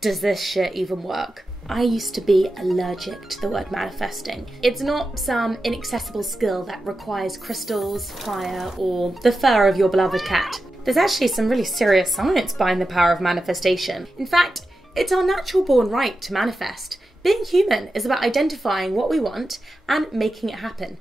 does this shit even work? I used to be allergic to the word manifesting. It's not some inaccessible skill that requires crystals, fire, or the fur of your beloved cat. There's actually some really serious science behind the power of manifestation. In fact, it's our natural born right to manifest. Being human is about identifying what we want and making it happen.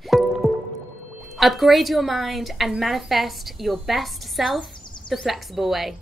Upgrade your mind and manifest your best self the flexible way.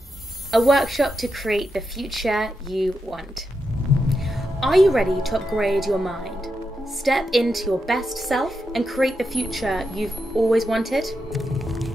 A workshop to create the future you want. Are you ready to upgrade your mind? Step into your best self and create the future you've always wanted?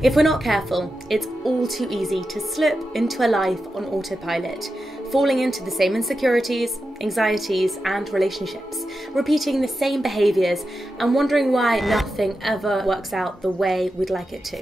If we're not careful, it's all too easy to slip into a life on autopilot, falling into the same insecurities, anxieties, and relationships, repeating the same behaviours, and wondering why nothing ever works out the way we'd like it to.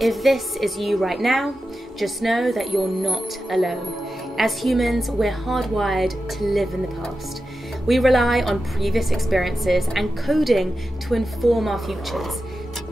If this is you right now, just know that you're not alone. As humans, we're hardwired to live in the past. We rely on previous experiences and coding to inform our futures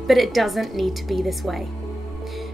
but it doesn't need to be this way.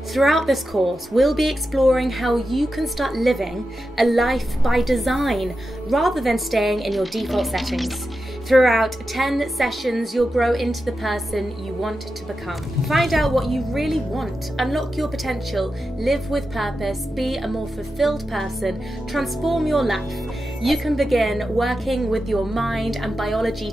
Throughout this course, we'll be exploring how you can start living a life by design rather than staying in your default settings. Throughout 10 sessions, you'll grow into the person you want to become. Find out what you really want, unlock your potential, live with purpose, be a more fulfilled person, transform your life. You can begin working with your mind and biology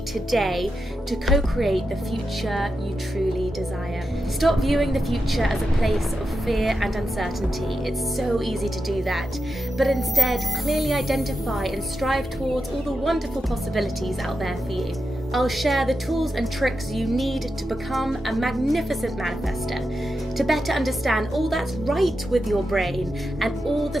today to co create the future you truly desire. Stop viewing the future as a place of fear and uncertainty. It's so easy to do that. But instead, clearly identify and strive towards all the wonderful possibilities out there for you. I'll share the tools and tricks you need to become a magnificent manifester, to better understand all that's right with your brain and all the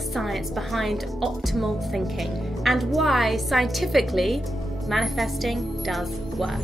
science behind optimal thinking, and why scientifically manifesting does work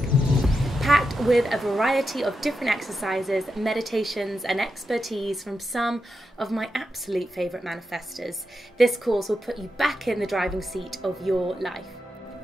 packed with a variety of different exercises, meditations, and expertise from some of my absolute favourite manifestors. This course will put you back in the driving seat of your life.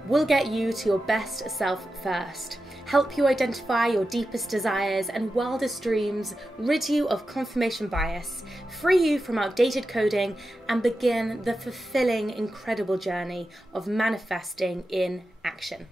We'll get you to your best self first, help you identify your deepest desires and wildest dreams, rid you of confirmation bias, free you from outdated coding, and begin the fulfilling, incredible journey of manifesting in action.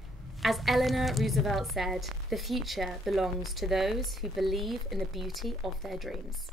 As Eleanor Roosevelt said, the future belongs to those who believe in the beauty of their dreams.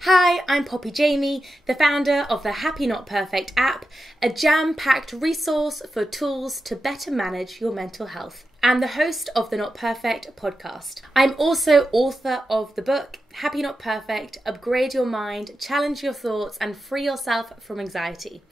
Hi, I'm Poppy Jamie, the founder of the Happy Not Perfect app, a jam packed resource for tools to better manage your mental health, and the host of the Not Perfect podcast. I'm also author of the book Happy Not Perfect Upgrade Your Mind, Challenge Your Thoughts, and Free Yourself from Anxiety.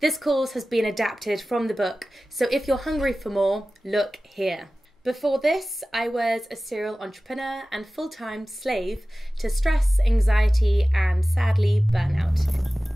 This course has been adapted from the book, so if you're hungry for more, look here. Before this, I was a serial entrepreneur and full time slave to stress, anxiety, and sadly, burnout.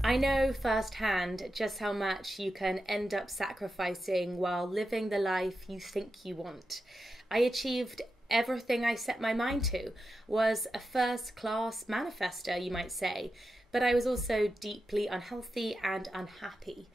I know firsthand just how much you can end up sacrificing while living the life you think you want. I achieved everything I set my mind to, was a first class manifester, you might say, but I was also deeply unhealthy and unhappy.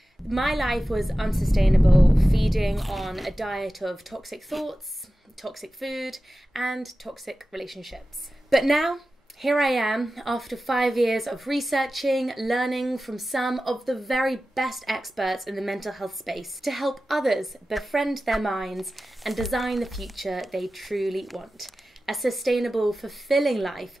My life was unsustainable, feeding on a diet of toxic thoughts, toxic food, and toxic relationships. But now, here I am, after five years of researching, learning from some of the very best experts in the mental health space to help others befriend their minds and design the future they truly want a sustainable, fulfilling life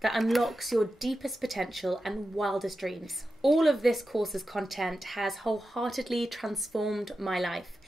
that unlocks your deepest potential and wildest dreams. All of this course's content has wholeheartedly transformed my life,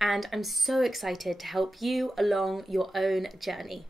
and I'm so excited to help you along your own journey.